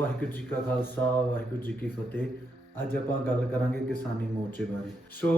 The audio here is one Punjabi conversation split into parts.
ਵਾਹਿਗੁਰੂ ਜੀ ਕਾ ਖਾਲਸਾ, ਵਾਹਿਗੁਰੂ ਜੀ ਕੀ ਫਤਿਹ। ਅੱਜ ਆਪਾਂ ਗੱਲ ਕਰਾਂਗੇ ਕਿਸਾਨੀ ਮੋਰਚੇ ਬਾਰੇ। ਸੋ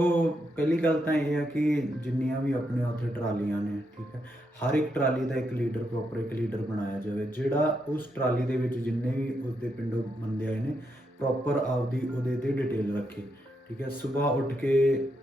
ਪਹਿਲੀ ਗੱਲ ਤਾਂ ਇਹ ਹੈ ਕਿ ਜਿੰਨੀਆਂ ਵੀ ਆਪਣੇ ਉੱਥੇ ਟਰਾਲੀਆਂ ਨੇ, ਠੀਕ ਹੈ, ਹਰ ਇੱਕ ਟਰਾਲੀ ਦਾ ਇੱਕ ਲੀਡਰ ਪ੍ਰੋਪਰ ਇੱਕ ਲੀਡਰ ਬਣਾਇਆ ਜਾਵੇ, ਜਿਹੜਾ ਉਸ ਟਰਾਲੀ ਦੇ ਵਿੱਚ ਜਿੰਨੇ ਵੀ ਉਸਦੇ ਪਿੰਡੋਂ ਬੰਦੇ ਆਏ ਨੇ ਪ੍ਰੋਪਰ ਆਪਦੀ ਉਹਦੇ ਤੇ ਡਿਟੇਲ ਰੱਖੇ, ਠੀਕ ਹੈ। ਸਵੇਰ ਉੱਠ ਕੇ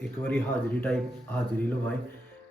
ਇੱਕ ਵਾਰੀ ਹਾਜ਼ਰੀ ਟਾਈਪ ਹਾਜ਼ਰੀ ਲਵਾਏ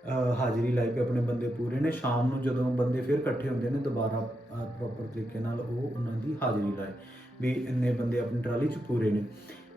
ਹਾਜ਼ਰੀ ਲਾਈ ਕੇ ਆਪਣੇ ਬੰਦੇ ਪੂਰੇ ਨੇ। ਸ਼ਾਮ ਨੂੰ ਜਦੋਂ ਬੰਦੇ ਫਿਰ ਇਕੱਠੇ ਹੁੰਦੇ ਨੇ, ਦੁਬਾਰਾ ਪ੍ਰੋਪਰ ਤਰੀਕੇ ਨਾਲ ਉਹ ਉਹਨਾਂ ਦੀ ਹਾਜ਼ਰੀ ਲਾਏ ਵੀ ਇੰਨੇ ਬੰਦੇ ਆਪਣੀ ਟਰਾਲੀ 'ਚ ਪੂਰੇ ਨੇ।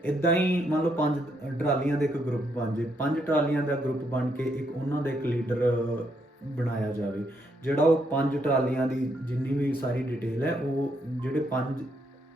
ਇਦਾਂ ਹੀ ਮੰਨ ਲਓ ਪੰਜ ਟਰਾਲੀਆਂ ਦੇ ਇੱਕ ਗਰੁੱਪ ਬਣ ਜੇ। ਪੰਜ ਟਰਾਲੀਆਂ ਦਾ ਗਰੁੱਪ ਬਣ ਕੇ ਇੱਕ ਉਹਨਾਂ ਦਾ ਇੱਕ ਲੀਡਰ ਬਣਾਇਆ ਜਾਵੇ। ਜਿਹੜਾ ਉਹ ਪੰਜ ਟਰਾਲੀਆਂ ਦੀ ਜਿੰਨੀ ਵੀ ਸਾਰੀ ਡਿਟੇਲ ਹੈ, ਉਹ ਜਿਹੜੇ ਪੰਜ,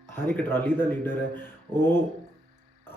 ਹਰ ਇੱਕ ਟਰਾਲੀ ਦਾ ਲੀਡਰ ਹੈ, ਉਹ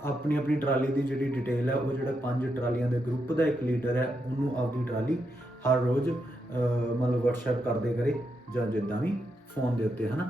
ਆਪਣੀ ਆਪਣੀ ਟਰਾਲੀ ਦੀ ਜਿਹੜੀ ਡਿਟੇਲ ਹੈ, ਉਹ ਜਿਹੜਾ ਪੰਜ ਟਰਾਲੀਆਂ ਦੇ ਗਰੁੱਪ ਦਾ ਇੱਕ ਲੀਡਰ ਹੈ, ਉਹਨੂੰ ਆਪਦੀ ਟਰਾਲੀ ਹਰ ਰੋਜ਼ ਮਤਲਬ WhatsApp ਕਰਦੇ ਕਰੇ ਜਾਂ ਜਿੱਦਾਂ ਵੀ ਫੋਨ ਦੇ ਉੱਤੇ, ਹਨਾ?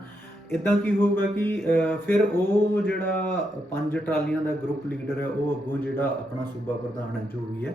ਇਦਾਂ ਕੀ ਹੋਊਗਾ ਕਿ ਫਿਰ ਉਹ ਜਿਹੜਾ ਪੰਜ ਟਰਾਲੀਆਂ ਦਾ ਗਰੁੱਪ ਲੀਡਰ ਹੈ, ਉਹ ਅੱਗੋਂ ਜਿਹੜਾ ਆਪਣਾ ਸੂਬਾ ਪ੍ਰਧਾਨ ਹੈ, ਜੋ ਵੀ ਹੈ,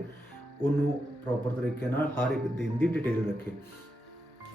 ਉਹਨੂੰ ਪ੍ਰੋਪਰ ਤਰੀਕੇ ਨਾਲ ਹਰ ਇੱਕ ਦਿਨ ਦੀ ਡਿਟੇਲ ਰੱਖੇ।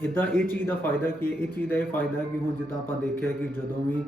ਇਦਾਂ ਇਹ ਚੀਜ਼ ਦਾ ਫਾਇਦਾ ਕੀ ਹੈ? ਇਹ ਚੀਜ਼ ਦਾ ਇਹ ਫਾਇਦਾ ਕਿ ਹੁਣ ਜਿੱਦਾਂ ਆਪਾਂ ਦੇਖਿਆ ਕਿ ਜਦੋਂ ਵੀ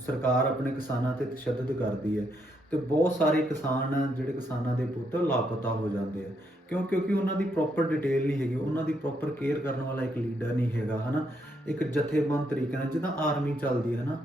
ਸਰਕਾਰ ਆਪਣੇ ਕਿਸਾਨਾਂ ਤੇ ਤਸ਼ੱਦਦ ਕਰਦੀ ਹੈ ਤੇ ਬਹੁਤ ਸਾਰੇ ਕਿਸਾਨ, ਜਿਹੜੇ ਕਿਸਾਨਾਂ ਦੇ ਪੁੱਤ ਲਾਪਤਾ ਹੋ ਜਾਂਦੇ ਆ। ਕਿਉਂ? ਕਿਉਂਕਿ ਉਹਨਾਂ ਦੀ ਪ੍ਰੋਪਰ ਡਿਟੇਲ ਨਹੀਂ ਹੈਗੀ, ਉਹਨਾਂ ਦੀ ਪ੍ਰੋਪਰ ਕੇਅਰ ਕਰਨ ਵਾਲਾ ਇੱਕ ਲੀਡਰ ਨਹੀਂ ਹੈਗਾ, ਹਨਾ? ਇੱਕ ਜਥੇਬੰਦ ਤਰੀਕੇ ਨਾਲ, ਜਿੱਦਾਂ ਆਰਮੀ ਚੱਲਦੀ ਹੈ, ਹਨਾ?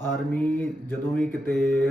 ਆਰਮੀ ਜਦੋਂ ਵੀ ਕਿਤੇ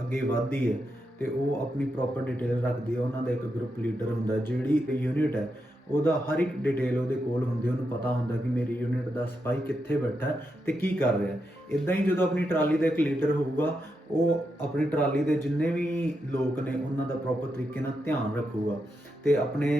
ਅੱਗੇ ਵਧਦੀ ਹੈ ਤੇ ਉਹ ਆਪਣੀ ਪ੍ਰੋਪਰ ਡਿਟੇਲ ਰੱਖਦੀ ਹੈ, ਉਹਨਾਂ ਦਾ ਇੱਕ ਗਰੁੱਪ ਲੀਡਰ ਹੁੰਦਾ, ਜਿਹੜੀ ਯੂਨਿਟ ਹੈ ਉਹਦਾ ਹਰ ਇੱਕ ਡਿਟੇਲ ਉਹਦੇ ਕੋਲ ਹੁੰਦੀ ਉਹਨੂੰ ਪਤਾ ਹੁੰਦਾ ਕਿ ਮੇਰੀ ਯੂਨਿਟ ਦਾ ਸਿਪਾਹੀ ਕਿੱਥੇ ਬੈਠਾ ਹੈ ਤੇ ਕੀ ਕਰ ਰਿਹਾ ਹੈ। ਇਦਾਂ ਹੀ ਜਦੋਂ ਆਪਣੀ ਟਰਾਲੀ ਦਾ ਇੱਕ ਲੀਡਰ ਹੋਊਗਾ, ਉਹ ਆਪਣੀ ਟਰਾਲੀ ਦੇ ਜਿੰਨੇ ਵੀ ਲੋਕ ਨੇ, ਉਹਨਾਂ ਦਾ ਪ੍ਰੋਪਰ ਤਰੀਕੇ ਨਾਲ ਧਿਆਨ ਰੱਖੂਗਾ ਤੇ ਆਪਣੇ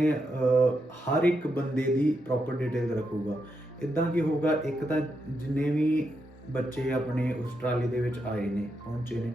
ਹਰ ਇੱਕ ਬੰਦੇ ਦੀ ਪ੍ਰੋਪਰ ਡਿਟੇਲ ਰੱਖੂਗਾ। ਇਦਾਂ ਕੀ ਹੋਊਗਾ, ਇੱਕ ਤਾਂ ਜਿੰਨੇ ਵੀ ਬੱਚੇ ਆਪਣੇ ਉਸ ਟਰਾਲੀ ਦੇ ਵਿੱਚ ਆਏ ਨੇ, ਪਹੁੰਚੇ ਨੇ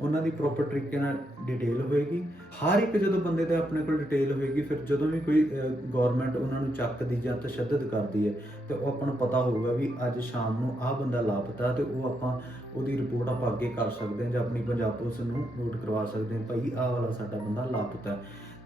ਉਹਨਾਂ ਦੀ ਪ੍ਰੋਪਰ ਤਰੀਕੇ ਨਾਲ ਡਿਟੇਲ ਹੋਏਗੀ। ਹਰ ਇੱਕ ਜਦੋਂ ਬੰਦੇ ਦਾ ਆਪਣੇ ਕੋਲ ਡਿਟੇਲ ਹੋਏਗੀ, ਫਿਰ ਜਦੋਂ ਵੀ ਕੋਈ ਗਵਰਨਮੈਂਟ ਉਹਨਾਂ ਨੂੰ ਚੱਕਦੀ ਜਾਂ ਤਸ਼ੱਦਦ ਕਰਦੀ ਹੈ, ਤੇ ਉਹ ਆਪਾਂ ਨੂੰ ਪਤਾ ਹੋਊਗਾ ਵੀ ਅੱਜ ਸ਼ਾਮ ਨੂੰ ਆਹ ਬੰਦਾ ਲਾਪਤਾ ਤੇ ਉਹ ਆਪਾਂ ਉਹਦੀ ਰਿਪੋਰਟ ਆਪਾਂ ਅੱਗੇ ਕਰ ਸਕਦੇ ਹਾਂ ਜਾਂ ਆਪਣੀ ਪੰਜਾਬ ਪੁਲਿਸ ਨੂੰ ਨੋਟ ਕਰਵਾ ਸਕਦੇ ਹਾਂ, ਭਾਈ ਆਹ ਵਾਲਾ ਸਾਡਾ ਬੰਦਾ ਲਾਪਤਾ ਹੈ।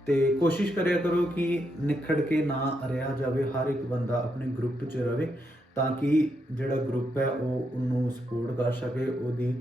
ਤੇ ਕੋਸ਼ਿਸ਼ ਕਰਿਆ ਕਰੋ ਕਿ ਨਿਖੜ ਕੇ ਨਾ ਰਿਹਾ ਜਾਵੇ, ਹਰ ਇੱਕ ਬੰਦਾ ਆਪਣੇ ਗਰੁੱਪ 'ਚ ਰਹੇ ਤਾਂ ਕਿ ਜਿਹੜਾ ਗਰੁੱਪ ਹੈ ਉਹ ਉਹਨੂੰ ਸਪੋਰਟ ਕਰ ਸਕੇ, ਉਹਦੀ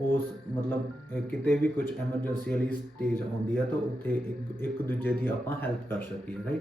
ਉਸ ਮਤਲਬ ਕਿਤੇ ਵੀ ਕੁਝ ਐਮਰਜੈਂਸੀ ਵਾਲੀ ਸਟੇਜ ਆਉਂਦੀ ਆ ਤਾਂ ਉੱਥੇ ਇੱਕ ਇੱਕ ਦੂਜੇ ਦੀ ਆਪਾਂ ਹੈਲਪ ਕਰ ਸਕੀਏ ਰਾਈਟ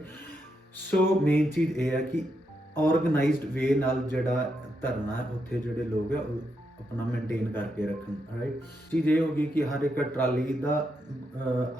ਸੋ ਮੇਨ ਚੀਜ਼ ਇਹ ਹੈ ਕਿ ਆਰਗੇਨਾਈਜ਼ਡ ਵੇ ਨਾਲ ਜਿਹੜਾ ਧਰਨਾ ਉੱਥੇ ਜਿਹੜੇ ਲੋਕ ਹੈ ਉਹ ਆਪਣਾ ਮੇਨਟੇਨ ਕਰਕੇ ਰੱਖਣ ਰਾਈਟ ਚੀਜ਼ ਇਹ ਹੋਗੀ ਕਿ ਹਰ ਇੱਕ ਟਰਾਲੀ ਦਾ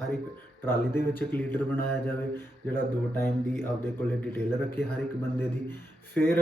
ਹਰ ਇੱਕ ਟਰਾਲੀ ਦੇ ਵਿੱਚ ਇੱਕ ਲੀਡਰ ਬਣਾਇਆ ਜਾਵੇ, ਜਿਹੜਾ ਦੋ ਟਾਈਮ ਦੀ ਆਪਦੇ ਕੋਲੇ ਡਿਟੇਲ ਰੱਖੇ ਹਰ ਇੱਕ ਬੰਦੇ ਦੀ। ਫਿਰ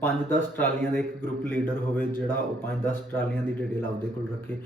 5-10 ਟਰਾਲੀਆਂ ਦਾ ਇੱਕ ਗਰੁੱਪ ਲੀਡਰ ਹੋਵੇ, ਜਿਹੜਾ ਉਹ 5-10 ਟਰਾਲੀਆਂ ਦੀ ਡਿਟੇਲ ਆਪਦੇ ਕੋਲ ਰੱਖੇ।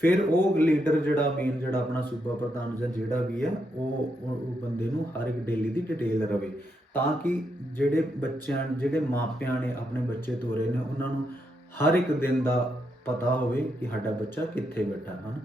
ਫਿਰ ਉਹ ਲੀਡਰ ਜਿਹੜਾ ਮੇਨ ਜਿਹੜਾ ਆਪਣਾ ਸੂਬਾ ਪ੍ਰਧਾਨ ਜਾਂ ਜਿਹੜਾ ਵੀ ਹੈ, ਉਹ ਉਹ ਬੰਦੇ ਨੂੰ ਹਰ ਇੱਕ ਡੇਲੀ ਦੀ ਡਿਟੇਲ ਰਵੇ। ਤਾਂ ਕਿ ਜਿਹੜੇ ਬੱਚਿਆਂ, ਜਿਹੜੇ ਮਾਪਿਆਂ ਨੇ ਆਪਣੇ ਬੱਚੇ ਤੋਰੇ ਨੇ, ਉਹਨਾਂ ਨੂੰ ਹਰ ਇੱਕ ਦਿਨ ਦਾ ਪਤਾ ਹੋਵੇ ਕਿ ਸਾਡਾ ਬੱਚਾ ਕਿੱਥੇ ਬੈਠਾ ਹੈ ਨਾ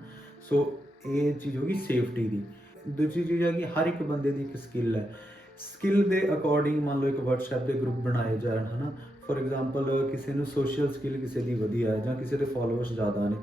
ਸੋ, ਇਹ ਚੀਜ਼ ਹੋ ਗਈ ਸੇਫਟੀ ਦੀ। ਦੂਜੀ ਚੀਜ਼ ਹੈ ਕਿ ਹਰ ਇੱਕ ਬੰਦੇ ਦੀ ਇੱਕ ਸਕਿੱਲ ਹੈ। ਸਕਿੱਲ ਦੇ ਅਕੋਰਡਿੰਗ ਮੰਨ ਲਓ ਇੱਕ WhatsApp ਦੇ ਗਰੁੱਪ ਬਣਾਏ ਜਾਣ, ਹਨਾ? ਫੋਰ ਐਗਜ਼ਾਮਪਲ ਕਿਸੇ ਨੂੰ ਸੋਸ਼ਲ ਸਕਿੱਲ ਕਿਸੇ ਦੀ ਵਧੀਆ ਹੈ ਜਾਂ ਕਿਸੇ ਦੇ ਫਾਲੋਅਰਸ ਜ਼ਿਆਦਾ ਨੇ,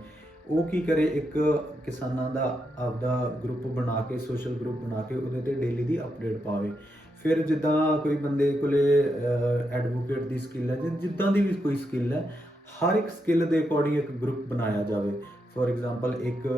ਉਹ ਕੀ ਕਰੇ? ਇੱਕ ਕਿਸਾਨਾਂ ਦਾ ਆਪਦਾ ਗਰੁੱਪ ਬਣਾ ਕੇ ਸੋਸ਼ਲ ਗਰੁੱਪ ਬਣਾ ਕੇ ਉਹਦੇ ਤੇ ਡੇਲੀ ਦੀ ਅਪਡੇਟ ਪਾਵੇ। ਫਿਰ ਜਿੱਦਾਂ ਕੋਈ ਬੰਦੇ ਕੋਲੇ ਐਡਵੋਕੇਟ ਦੀ ਸਕਿੱਲ ਹੈ ਜਾਂ ਜਿੱਦਾਂ ਦੀ ਵੀ ਕੋਈ ਸਕਿੱਲ ਹੈ, ਹਰ ਇੱਕ ਸਕਿੱਲ ਦੇ ਅਕੋਰਡਿੰਗ ਇੱਕ ਗਰੁੱਪ ਬਣਾਇਆ ਜਾਵੇ। ਫੋਰ ਐਗਜ਼ਾਮਪਲ ਇੱਕ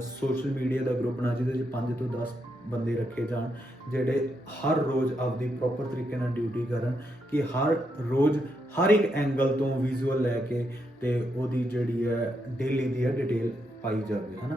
ਸੋਸ਼ਲ ਮੀਡੀਆ ਦਾ ਗਰੁੱਪ ਬਣਾ ਜਿਹਦੇ ਵਿੱਚ 5 ਤੋਂ 10 ਬੰਦੇ ਰੱਖੇ ਜਾਣ, ਜਿਹੜੇ ਹਰ ਰੋਜ਼ ਆਪਦੀ ਪ੍ਰੋਪਰ ਤਰੀਕੇ ਨਾਲ ਡਿਊਟੀ ਕਰਨ ਕਿ ਹਰ ਰੋਜ਼ ਹਰ ਇੱਕ ਐਂਗਲ ਤੋਂ ਵਿਜ਼ੂਅਲ ਲੈ ਕੇ ਤੇ ਉਹਦੀ ਜਿਹੜੀ ਹੈ ਡੇਲੀ ਦੀ ਹੈ ਡਿਟੇਲ ਪਾਈ ਜਾਵੇ, ਹਨਾ?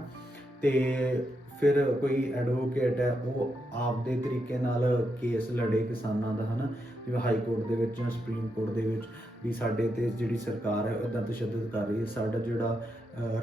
ਤੇ ਫਿਰ ਕੋਈ ਐਡਵੋਕੇਟ ਹੈ, ਉਹ ਆਪਦੇ ਤਰੀਕੇ ਨਾਲ ਕੇਸ ਲੜੇ ਕਿਸਾਨਾਂ ਦਾ, ਹਨਾ? ਜਿਵੇਂ ਹਾਈ ਕੋਰਟ ਦੇ ਵਿੱਚ ਜਾਂ ਸੁਪਰੀਮ ਕੋਰਟ ਦੇ ਵਿੱਚ। ਵੀ ਸਾਡੇ ਤੇ ਜਿਹੜੀ ਸਰਕਾਰ ਹੈ ਇਦਾਂ ਤਸ਼ੱਦਦ ਕਰ ਰਹੀ ਹੈ। ਸਾਡਾ ਜਿਹੜਾ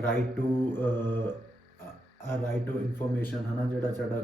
right to right to information ਹਨਾ, ਜਿਹੜਾ ਸਾਡਾ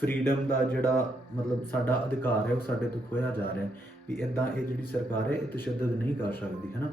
ਫਰੀडम ਦਾ ਜਿਹੜਾ ਮਤਲਬ ਸਾਡਾ ਅਧਿਕਾਰ ਹੈ, ਉਹ ਸਾਡੇ ਤੋਂ ਖੋਇਆ ਜਾ ਰਿਹਾ ਹੈ ਵੀ ਇਦਾਂ ਇਹ ਜਿਹੜੀ ਸਰਕਾਰ ਹੈ, ਇਹ ਤਸ਼ੱਦਦ ਨਹੀਂ ਕਰ ਸਕਦੀ, ਹਨਾ।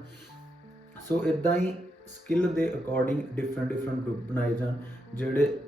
ਸੋ ਇਦਾਂ ਹੀ ਸਕਿੱਲ ਦੇ ਅਕੋਰਡਿੰਗ ਡਿਫਰੈਂਟ ਡਿਫਰੈਂਟ ਗਰੁੱਪ ਬਣਾਏ ਜਾਣ, ਜਿਹੜੇ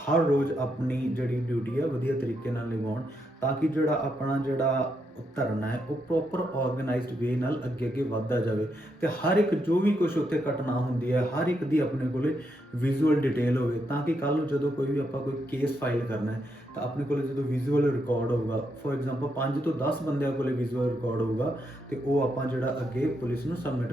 ਹਰ ਰੋਜ਼ ਆਪਣੀ ਜਿਹੜੀ ਡਿਊਟੀ ਹੈ, ਵਧੀਆ ਤਰੀਕੇ ਨਾਲ ਨਿਭਾਉਣ, ਤਾਂ ਕਿ ਜਿਹੜਾ ਆਪਣਾ ਜਿਹੜਾ ਧਰਨਾ ਹੈ, ਉਹ ਪ੍ਰੋਪਰ ਆਰਗੇਨਾਈਜ਼ਡ ਵੇ ਨਾਲ ਅੱਗੇ ਅੱਗੇ ਵਧਦਾ ਜਾਵੇ। ਤੇ ਹਰ ਇੱਕ ਜੋ ਵੀ ਕੁਝ ਉੱਥੇ ਘਟਨਾ ਹੁੰਦੀ ਹੈ, ਹਰ ਇੱਕ ਦੀ ਆਪਣੇ ਕੋਲੇ ਵਿਜ਼ੂਅਲ ਡਿਟੇਲ ਹੋਵੇ, ਤਾਂ ਕਿ ਕੱਲ ਨੂੰ ਜਦੋਂ ਕੋਈ ਵੀ ਆਪਾਂ ਕੋਈ ਕੇਸ ਫਾਈਲ ਕਰਨਾ ਹੈ, ਤਾਂ ਆਪਣੇ ਕੋਲੇ ਜਦੋਂ ਵਿਜ਼ੂਅਲ ਰਿਕਾਰਡ ਹੋਊਗਾ ਫੋਰ ਐਗਜ਼ਾਮਪਲ 5 ਤੋਂ 10 ਬੰਦਿਆਂ ਕੋਲੇ ਵਿਜ਼ੂਅਲ ਰਿਕਾਰਡ ਹੋਊਗਾ, ਤੇ ਉਹ ਆਪਾਂ ਜਿਹੜਾ ਅੱਗੇ ਪੁਲਿਸ ਨੂੰ ਸਬਮਿਟ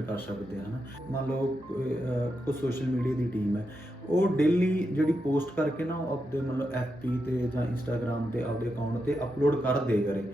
ਕਰ ਸਕਦੇ ਹਾਂ ਨਾ ਮੰਨ ਲਓ, ਕੋਈ ਸੋਸ਼ਲ ਮੀਡੀਆ ਦੀ ਟੀਮ ਹੈ, ਉਹ ਡੇਲੀ ਜਿਹੜੀ ਪੋਸਟ ਕਰਕੇ ਨਾ, ਉਹ ਆਪਦੇ ਮਤਲਬ ਐਫਪੀ ਤੇ ਜਾਂ ਇੰਸਟਾਗ੍ਰam ਤੇ, ਆਪਦੇ ਅਕਾਊਂਟ ਤੇ ਅਪਲੋਡ ਕਰ ਦੇ ਕਰੇ।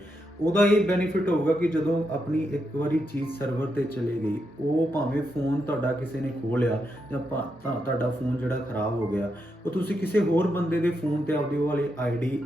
ਉਹਦਾ ਇਹ ਬੈਨੀਫਿਟ ਹੋਊਗਾ ਕਿ ਜਦੋਂ ਆਪਣੀ ਇੱਕ ਵਾਰੀ ਚੀਜ਼ ਸਰਵਰ ਤੇ ਚਲੇ ਗਈ, ਉਹ ਭਾਵੇਂ ਫੋਨ ਤੁਹਾਡਾ ਕਿਸੇ ਨੇ ਖੋਹ ਲਿਆ ਜਾਂ ਭਾ- ਤਾਂ ਤੁਹਾਡਾ ਫੋਨ ਜਿਹੜਾ ਖਰਾਬ ਹੋ ਗਿਆ, ਉਹ ਤੁਸੀਂ ਕਿਸੇ ਹੋਰ ਬੰਦੇ ਦੇ ਫੋਨ ਤੇ ਆਪਦੇ ਉਹ ਵਾਲੀ ਆਈਡੀ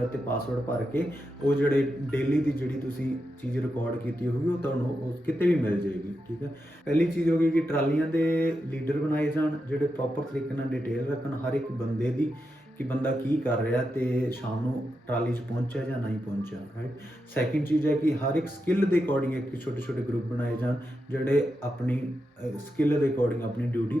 ਤੇ ਪਾਸਵਰਡ ਭਰ ਕੇ ਉਹ ਜਿਹੜੇ ਡੇਲੀ ਦੀ ਜਿਹੜੀ ਤੁਸੀਂ ਚੀਜ਼ ਰਿਕਾਰਡ ਕੀਤੀ ਹੋਊਗੀ, ਉਹ ਤੁਹਾਨੂੰ ਉਹ ਕਿਤੇ ਵੀ ਮਿਲ ਜਾਏਗੀ, ਠੀਕ ਹੈ? ਪਹਿਲੀ ਚੀਜ਼ ਹੋ ਗਈ ਕਿ ਟਰਾਲੀਆਂ ਦੇ ਲੀਡਰ ਬਣਾਏ ਜਾਣ, ਜਿਹੜੇ ਪ੍ਰੋਪਰ ਤਰੀਕੇ ਨਾਲ ਡਿਟੇਲ ਰੱਖਣ ਹਰ ਇੱਕ ਬੰਦੇ ਦੀ। ਕਿ ਬੰਦਾ ਕੀ ਕਰ ਰਿਹਾ ਤੇ ਸ਼ਾਮ ਨੂੰ ਟਰਾਲੀ 'ਚ ਪਹੁੰਚਿਆ ਜਾਂ ਨਹੀਂ ਪਹੁੰਚਿਆ ਰਾਈਟ ਸੈਕਿੰਡ ਚੀਜ਼ ਹੈ ਕਿ ਹਰ ਇੱਕ ਸਕਿੱਲ ਦੇ ਅਕੋਰਡਿੰਗ ਇੱਕ ਛੋਟੇ ਛੋਟੇ ਗਰੁੱਪ ਬਣਾਏ ਜਾਣ, ਜਿਹੜੇ ਆਪਣੀ ਸਕਿੱਲ ਦੇ ਅਕੋਰਡਿੰਗ ਆਪਣੀ ਡਿਊਟੀ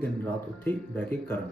ਦਿਨ ਰਾਤ ਉੱਥੇ ਬਹਿ ਕੇ ਕਰਨ।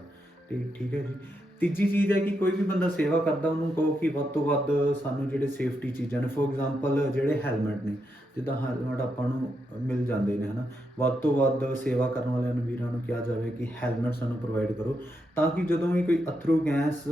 ਤੇ ਠੀਕ ਹੈ ਜੀ। ਤੀਜੀ ਚੀਜ਼ ਹੈ ਕਿ ਕੋਈ ਵੀ ਬੰਦਾ ਸੇਵਾ ਕਰਦਾ, ਉਹਨੂੰ ਕਹੋ ਕਿ ਵੱਧ ਤੋਂ ਵੱਧ ਸਾਨੂੰ ਜਿਹੜੇ ਸੇਫਟੀ ਚੀਜ਼ਾਂ ਨੇ ਫੋਰ ਐਗਜ਼ਾਮਪਲ ਜਿਹੜੇ ਹੈਲਮਟ ਨੇ, ਜਿੱਦਾਂ ਹੈਲਮਟ ਆਪਾਂ ਨੂੰ ਮਿਲ ਜਾਂਦੇ ਨੇ, ਹਨਾ। ਵੱਧ ਤੋਂ ਵੱਧ ਸੇਵਾ ਕਰਨ ਵਾਲਿਆਂ ਨੂੰ, ਵੀਰਾਂ ਨੂੰ ਕਿਹਾ ਜਾਵੇ ਕਿ ਹੈਲਮਟ ਸਾਨੂੰ ਪ੍ਰੋਵਾਈਡ ਕਰੋ, ਤਾਂ ਕਿ ਜਦੋਂ ਵੀ ਕੋਈ ਅਥਰੂ ਗੈਸ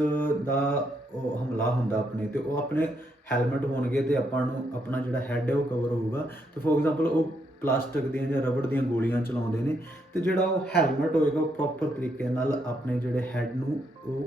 ਦਾ ਉਹ ਹਮਲਾ ਹੁੰਦਾ ਆਪਣੇ ਤੇ, ਉਹ ਆਪਣੇ ਹੈਲਮਟ ਹੋਣਗੇ ਤੇ ਆਪਾਂ ਨੂੰ ਆਪਣਾ ਜਿਹੜਾ ਹੈੱਡ ਹੈ ਉਹ ਕਵਰ ਹੋਊਗਾ। ਤੇ ਫੋਰ ਐਗਜ਼ਾਮਪਲ ਉਹ ਪਲਾਸਟਿਕ ਦੀਆਂ ਜਾਂ ਰਬੜ ਦੀਆਂ ਗੋਲੀਆਂ ਚਲਾਉਂਦੇ ਨੇ ਤੇ ਜਿਹੜਾ ਉਹ ਹੈਲਮਟ ਹੋਏਗਾ ਉਹ ਪ੍ਰੋਪਰ ਤਰੀਕੇ ਨਾਲ ਆਪਣੇ ਜਿਹੜੇ ਹੈਡ ਨੂੰ ਉਹ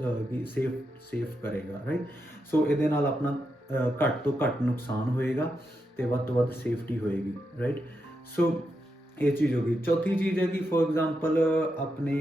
ਅਹ, ਸੇਫ ਸੇਫ ਕਰੇਗਾ ਰਾਈਟ ਸੋ ਇਹਦੇ ਨਾਲ ਆਪਣਾ ਘੱਟ ਤੋਂ ਘੱਟ ਨੁਕਸਾਨ ਹੋਏਗਾ ਤੇ ਵੱਧ ਤੋਂ ਵੱਧ ਸੇਫਟੀ ਹੋਏਗੀ ਰਾਈਟ ਸੋ ਇਹ ਚੀਜ਼ ਹੋ ਗਈ। ਚੌਥੀ ਚੀਜ਼ ਹੈ ਕਿ ਫੋਰ ਐਗਜ਼ਾਮਪਲ ਆਪਣੇ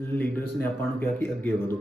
ਲੀਡਰਸ ਨੇ ਆਪਾਂ ਨੂੰ ਕਿਹਾ ਕਿ ਅੱਗੇ ਵਧੋ।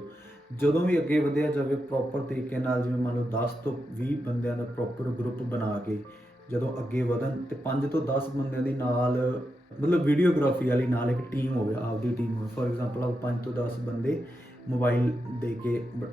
ਜਦੋਂ ਵੀ ਅੱਗੇ ਵਧਿਆ ਜਾਵੇ ਪ੍ਰੋਪਰ ਤਰੀਕੇ ਨਾਲ ਜਿਵੇਂ ਮੰਨ ਲਓ 10 ਤੋਂ 20 ਬੰਦਿਆਂ ਦਾ ਪ੍ਰੋਪਰ ਗਰੁੱਪ ਬਣਾ ਕੇ ਜਦੋਂ ਅੱਗੇ ਵਧਣ ਤੇ 5 ਤੋਂ 10 ਬੰਦਿਆਂ ਦੇ ਨਾਲ, ਮਤਲਬ ਵੀਡੀਓਗ੍ਰਾਫੀ ਵਾਲੀ ਨਾਲ ਇੱਕ ਟੀਮ ਹੋਵੇ, ਆਪਦੀ ਟੀਮ ਹੋਵੇ। ਫੋਰ ਐਗਜ਼ਾਮਪਲ ਆਪ 5 ਤੋਂ 10 ਬੰਦੇ ਮੋਬਾਈਲ ਦੇ ਕੇ ਬ-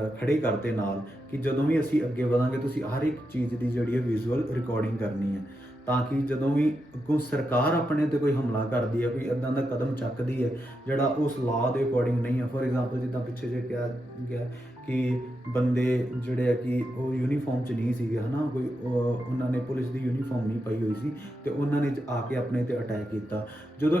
ਖੜੇ ਕਰਤੇ ਨਾਲ ਕਿ ਜਦੋਂ ਵੀ ਅਸੀਂ ਅੱਗੇ ਵਧਾਂਗੇ, ਤੁਸੀਂ ਹਰ ਇੱਕ ਚੀਜ਼ ਦੀ ਜਿਹੜੀ ਹੈ ਵਿਜ਼ੂਅਲ ਰਿਕਾਰਡਿੰਗ ਕਰਨੀ ਹੈ। ਤਾਂ ਕਿ ਜਦੋਂ ਵੀ ਅੱਗੋਂ ਸਰਕਾਰ ਆਪਣੇ ਤੇ ਕੋਈ ਹਮਲਾ ਕਰਦੀ ਹੈ, ਕੋਈ ਇਦਾਂ ਦਾ ਕਦਮ ਚੱਕਦੀ ਹੈ, ਜਿਹੜਾ ਉਸ ਲਾਅ ਦੇ ਅਕੋਰਡਿੰਗ ਨਹੀਂ ਹੈ। ਫੋਰ ਐਗਜ਼ਾਮਪਲ ਜਿੱਦਾਂ ਪਿੱਛੇ ਜੇ ਕਿਹਾ ਗਿਆ ਕਿ ਬੰਦੇ ਜਿਹੜੇ ਆ ਕਿ ਉਹ ਯੂਨੀਫਾਰਮ 'ਚ ਨਹੀਂ ਸੀਗੇ, ਹਨਾ? ਕੋਈ ਉਹਨਾਂ ਨੇ ਪੁਲਿਸ ਦੀ ਯੂਨੀਫਾਰਮ ਨਹੀਂ ਪਾਈ ਹੋਈ ਸੀ ਤੇ ਉਹਨਾਂ ਨੇ ਆ ਕੇ ਆਪਣੇ ਤੇ ਅਟੈਕ ਕੀਤਾ। ਜਦੋਂ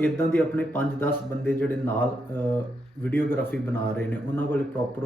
ਇਦਾਂ ਦੇ ਆਪਣੇ 5-10 ਬੰਦੇ ਜਿਹੜੇ ਨਾਲ ਵੀਡੀਓਗ੍ਰਾਫੀ ਬਣਾ ਰਹੇ ਨੇ, ਉਹਨਾਂ ਕੋਲੇ ਪ੍ਰੋਪਰ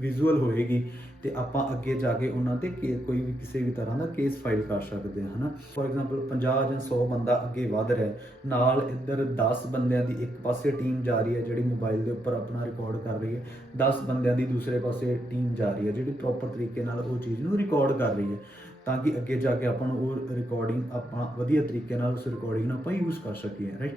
ਵਿਜ਼ੂਅਲ ਹੋਏਗੀ। ਤੇ ਆਪਾਂ ਅੱਗੇ ਜਾ ਕੇ ਉਹਨਾਂ ਤੇ ਕੇ- ਕੋਈ ਵੀ ਕਿਸੇ ਵੀ ਤਰ੍ਹਾਂ ਦਾ ਕੇਸ ਫਾਈਲ ਕਰ ਸਕਦੇ ਹਾਂ, ਹਨਾ? ਫੋਰ ਐਗਜ਼ਾਮਪਲ 50 ਜਾਂ 100 ਬੰਦਾ ਅੱਗੇ ਵਧ ਰਿਹਾ ਨਾਲ ਇੱਧਰ 10 ਬੰਦਿਆਂ ਦੀ ਇੱਕ ਪਾਸੇ ਟੀਮ ਜਾ ਰਹੀ ਹੈ ਜਿਹੜੀ ਮੋਬਾਈਲ ਦੇ ਉੱਪਰ ਆਪਣਾ ਰਿਕਾਰਡ ਕਰ ਰਹੀ ਹੈ 10 ਬੰਦਿਆਂ ਦੀ ਦੂਸਰੇ ਪਾਸੇ ਟੀਮ ਜਾ ਰਹੀ ਹੈ ਜਿਹੜੀ ਪ੍ਰੋਪਰ ਤਰੀਕੇ ਨਾਲ ਉਹ ਚੀਜ਼ ਨੂੰ ਰਿਕਾਰਡ ਕਰ ਰਹੀ ਹੈ, ਤਾਂ ਕਿ ਅੱਗੇ ਜਾ ਕੇ ਆਪਾਂ ਨੂੰ ਉਹ ਰਿਕਾਰਡਿੰਗ ਆਪਾਂ ਵਧੀਆ ਤਰੀਕੇ ਨਾਲ ਉਸ ਰਿਕਾਰਡਿੰਗ ਨੂੰ ਆਪਾਂ ਯੂਜ਼ ਕਰ ਸਕੀਏ ਰਾਈਟ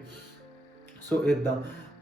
ਸੋ ਇਦਾਂ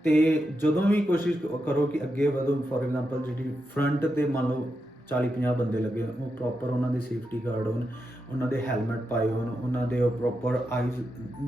ਤੇ ਜਦੋਂ ਵੀ ਕੋਸ਼ਿਸ਼ ਕਰੋ ਕਿ ਅੱਗੇ ਵਧੋ ਫੋਰ ਐਗਜ਼ਾਮਪਲ ਜਿਹੜੀ ਫਰੰਟ ਤੇ ਮੰਨ ਲਓ 40 50 ਬੰਦੇ ਲੱਗੇ ਉਹ ਪ੍ਰੋਪਰ ਉਹਨਾਂ ਦੇ ਸੇਫਟੀ ਗਾਰਡ ਹੋਣ, ਉਹਨਾਂ ਦੇ ਹੈਲਮਟ ਪਾਏ ਹੋਣ, ਉਹਨਾਂ ਦੇ ਪ੍ਰੋਪਰ ਆਈਜ਼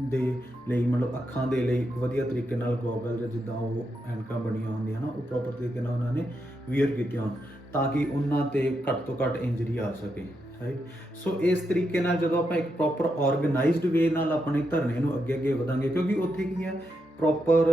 ਦੇ ਲਈ ਮਤਲਬ ਅੱਖਾਂ ਦੇ ਲਈ ਇੱਕ ਵਧੀਆ ਤਰੀਕੇ ਨਾਲ ਗੋਗਲ ਜਾਂ ਜਿੱਦਾਂ ਉਹ ਐਨਕਾਂ ਬਣੀਆਂ ਹੁੰਦੀਆਂ ਨਾ, ਉਹ ਪ੍ਰੋਪਰ ਤਰੀਕੇ ਨਾਲ ਉਹਨਾਂ ਨੇ ਵੀਅਰ ਕੀਤੀਆਂ ਹੋਣ ਤਾਂ ਕਿ ਉਹਨਾਂ ਤੇ ਘੱਟ ਤੋਂ ਘੱਟ ਇੰਜਰੀ ਆ ਸਕੇ ਰਾਈਟ ਸੋ ਇਸ ਤਰੀਕੇ ਨਾਲ ਜਦੋਂ ਆਪਾਂ ਇੱਕ ਪ੍ਰੋਪਰ ਆਰਗੇਨਾਈਜ਼ਡ ਵੇ ਨਾਲ ਆਪਣੇ ਧਰਨੇ ਨੂੰ ਅੱਗੇ ਅੱਗੇ ਵਧਾਂਗੇ, ਕਿਉਂਕਿ ਉੱਥੇ ਕੀ ਹੈ ਪ੍ਰੋਪਰ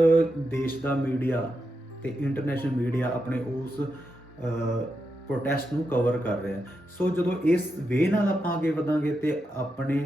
ਦੇਸ਼ ਦਾ ਮੀਡੀਆ ਤੇ ਇੰਟਰਨੈਸ਼ਨਲ ਮੀਡੀਆ ਆਪਣੇ ਉਸ ਪ੍ਰੋਟੈਸਟ ਨੂੰ ਕਵਰ ਕਰ ਰਿਹਾ ਸੋ ਜਦੋਂ ਇਸ ਵੇ ਨਾਲ ਆਪਾਂ ਅੱਗੇ ਵਧਾਂਗੇ ਤੇ ਆਪਣੇ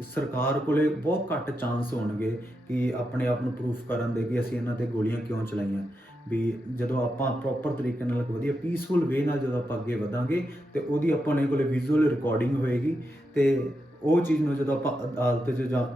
ਸਰਕਾਰ ਕੋਲੇ ਬਹੁਤ ਘੱਟ ਚਾਂਸ ਹੋਣਗੇ ਕਿ ਆਪਣੇ ਆਪ ਨੂੰ ਪ੍ਰੂਫ ਕਰਨ ਦੇ ਕਿ ਅਸੀਂ ਇਹਨਾਂ ਤੇ ਗੋਲੀਆਂ ਕਿਉਂ ਚਲਾਈਆਂ। ਵੀ ਜਦੋਂ ਆਪਾਂ ਪ੍ਰੋਪਰ ਤਰੀਕੇ ਨਾਲ ਇੱਕ ਵਧੀਆ ਪੀਸਫੁਲ ਵੇ ਨਾਲ ਜਦੋਂ ਆਪਾਂ ਅੱਗੇ ਵਧਾਂਗੇ ਤੇ ਉਹਦੀ ਆਪਾਂ ਨੇ ਕੋਲੇ ਵਿਜ਼ੂਅਲ ਰਿਕਾਰਡਿੰਗ ਹੋਏਗੀ ਤੇ ਉਹ ਚੀਜ਼ ਨੂੰ ਜਦੋਂ ਆਪਾਂ ਅਦਾਲਤ 'ਚ ਜਾਂ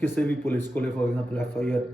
ਕਿਸੇ ਵੀ ਪੁਲਿਸ ਕੋਲੇ for example F I R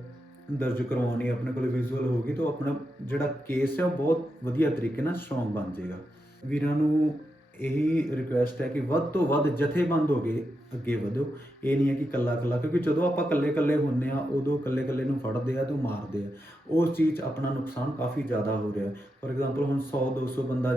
ਦਰਜ ਕਰਵਾਉਣੀ ਹੈ, ਆਪਣੇ ਕੋਲ ਵਿਜ਼ੂਅਲ ਹੋਊਗੀ ਤਾਂ ਆਪਣਾ ਜਿਹੜਾ ਕੇਸ ਹੈ ਉਹ ਬਹੁਤ ਵਧੀਆ ਤਰੀਕੇ ਨਾਲ ਸਟਰੋਂਗ ਬਣ ਜਾਏਗਾ। ਵੀਰਾਂ ਨੂੰ ਇਹੀ ਰਿਕੁਐਸਟ ਹੈ ਕਿ ਵੱਧ ਤੋਂ ਵੱਧ ਜਥੇਬੰਦ ਹੋ ਕੇ ਅੱਗੇ ਵਧੋ। ਇਹ ਨਹੀਂ ਹੈ ਕਿ ਕੱਲਾ ਕੱਲਾ ਕਿਉਂਕਿ ਜਦੋਂ ਆਪਾਂ ਕੱਲੇ ਕੱਲੇ ਹੁੰਨੇ ਆ ਉਦੋਂ ਕੱਲੇ ਕੱਲੇ ਨੂੰ ਫੜਦੇ ਆ ਤੇ ਉਹ ਮਾਰਦੇ ਆ। ਉਸ ਚੀਜ਼ 'ਚ ਆਪਣਾ ਨੁਕਸਾਨ ਕਾਫੀ ਜ਼ਿਆਦਾ ਹੋ ਰਿਹਾ। ਫੋਰ ਐਗਜ਼ਾਮਪਲ ਹੁਣ 100 200 ਬੰਦਾ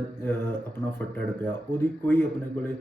ਆਪਣਾ ਫੱਟੜ ਪਿਆ। ਉਹਦੀ ਕੋਈ ਆਪਣੇ ਕੋਲੇ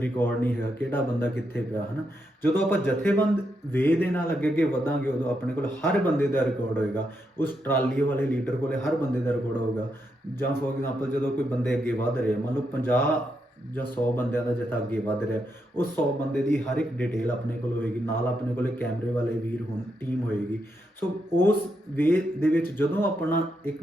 ਰਿਕਾਰਡ ਨਹੀਂ ਹੈਗਾ ਕਿਹੜਾ ਬੰਦਾ ਕਿੱਥੇ ਪਿਆ, ਹਨਾ? ਜਦੋਂ ਆਪਾਂ ਜਥੇਬੰਦ ਵੇ ਦੇ ਨਾਲ ਅੱਗੇ ਅੱਗੇ ਵਧਾਂਗੇ, ਉਦੋਂ ਆਪਣੇ ਕੋਲ ਹਰ ਬੰਦੇ ਦਾ ਰਿਕਾਰਡ ਹੋਏਗਾ। ਉਸ ਟਰਾਲੀ ਵਾਲੇ ਲੀਡਰ ਕੋਲੇ ਹਰ ਬੰਦੇ ਦਾ ਰਿਕਾਰਡ ਹੋਊਗਾ। ਜਾਂ ਫੋਰ ਐਗਜ਼ਾਮਪਲ ਜਦੋਂ ਕੋਈ ਬੰਦੇ ਅੱਗੇ ਵਧ ਰਹੇ ਆ, ਮੰਨ ਲਓ 50 ਜਾਂ 100 ਬੰਦਿਆਂ ਦਾ ਜਥਾ ਅੱਗੇ ਵੱਧ ਰਿਹਾ ਉਹ 100 ਬੰਦੇ ਦੀ ਹਰ ਇੱਕ ਡਿਟੇਲ ਆਪਣੇ ਕੋਲ ਹੋਏਗੀ ਨਾਲ ਆਪਣੇ ਕੋਲੇ ਕੈਮਰੇ ਵਾਲੇ ਵੀਰ ਹੋਣ ਟੀਮ ਹੋਏਗੀ। ਸੋ ਉਸ ਵੇ ਦੇ ਵਿੱਚ ਜਦੋਂ ਆਪਣਾ ਇੱਕ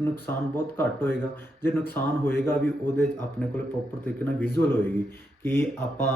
ਨੁਕਸਾਨ ਬਹੁਤ ਘੱਟ ਹੋਏਗਾ ਜੇ ਨੁਕਸਾਨ ਹੋਏਗਾ ਵੀ ਉਹਦੇ ਆਪਣੇ ਕੋਲ ਪ੍ਰੋਪਰ ਤਰੀਕੇ ਨਾਲ ਵਿਜ਼ੂਅਲ ਹੋਏਗੀ ਕਿ ਆਪਾਂ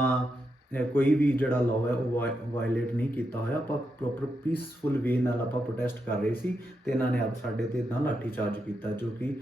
ਕੋਈ ਵੀ ਜਿਹੜਾ ਲਾਅ ਹੈ, ਉਹ ਵਾਇਲੇਟ ਨਹੀਂ ਕੀਤਾ ਹੋਇਆ। ਆਪਾਂ ਪ੍ਰੋਪਰ ਪੀਸਫੁਲ ਵੇ ਨਾਲ ਆਪਾਂ ਪ੍ਰੋਟੈਸਟ ਕਰ ਰਹੇ ਸੀ ਤੇ ਇਹਨਾਂ ਨੇ ਆਪ ਸਾਡੇ ਤੇ ਇਦਾਂ ਲਾਠੀ ਚਾਰਜ ਕੀਤਾ ਜੋ ਕਿ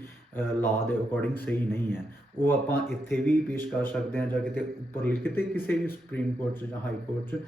ਲਾਅ ਦੇ ਅਕੋਰਡਿੰਗ ਸਹੀ ਨਹੀਂ ਹੈ। ਉਹ ਆਪਾਂ ਇੱਥੇ ਵੀ ਪੇਸ਼ ਕਰ ਸਕਦੇ ਹਾਂ ਜਾਂ ਕਿਤੇ ਉੱਪਰ ਕਿਤੇ ਕਿਸੇ ਵੀ ਸੁਪਰੀਮ ਕੋਰਟ 'ਚ ਜਾਂ ਹਾਈ ਕੋਰਟ 'ਚ,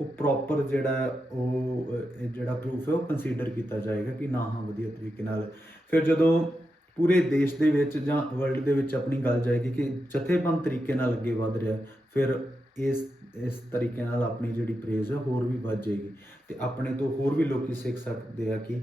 ਉਹ ਪ੍ਰੋਪਰ ਜਿਹੜਾ ਉਹ ਜਿਹੜਾ ਪ੍ਰੂਫ ਹੈ ਉਹ ਕੰਸੀਡਰ ਕੀਤਾ ਜਾਏਗਾ ਕਿ ਨਾ ਹਾਂ ਵਧੀਆ ਤਰੀਕੇ ਨਾਲ। ਫਿਰ ਜਦੋਂ ਪੂਰੇ ਦੇਸ਼ ਦੇ ਵਿੱਚ ਜਾਂ ਵਰਲਡ ਦੇ ਵਿੱਚ ਆਪਣੀ ਗੱਲ ਜਾਏਗੀ ਕਿ ਜਥੇਬੰਦ ਤਰੀਕੇ ਨਾਲ ਅੱਗੇ ਵਧ ਰਿਹਾ, ਫਿਰ ਇਸ ਇਸ ਤਰੀਕੇ ਨਾਲ ਆਪਣੀ ਜਿਹੜੀ ਪ੍ਰੇਜ਼ ਹੈ ਹੋਰ ਵੀ ਵੱਧ ਜਾਏਗੀ ਤੇ ਆਪਣੇ ਤੋਂ ਹੋਰ ਵੀ ਲੋਕੀ ਸਿੱਖ ਸਕਦੇ ਆ ਕਿ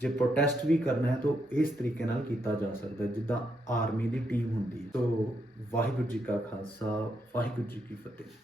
ਜੇ ਪ੍ਰੋਟੈਸਟ ਵੀ ਕਰਨਾ ਹੈ ਤਾਂ ਇਸ ਤਰੀਕੇ ਨਾਲ ਕੀਤਾ ਜਾ ਸਕਦਾ ਜਿੱਦਾਂ ਆਰਮੀ ਦੀ ਟੀਮ ਹੁੰਦੀ ਹੈ। ਸੋ ਵਾਹਿਗੁਰੂ ਜੀ ਕਾ ਖਾਲਸਾ, ਵਾਹਿਗੁਰੂ ਜੀ ਕੀ ਫਤਿਹ।